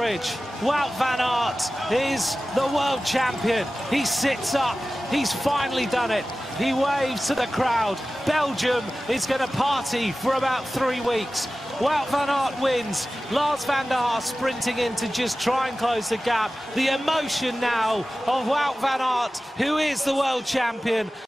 Bridge. Wout van Aert is the world champion. He sits up. He's finally done it. He waves to the crowd. Belgium is going to party for about three weeks. Wout van Aert wins. Lars van der Haar sprinting in to just try and close the gap. The emotion now of Wout van Aert, who is the world champion.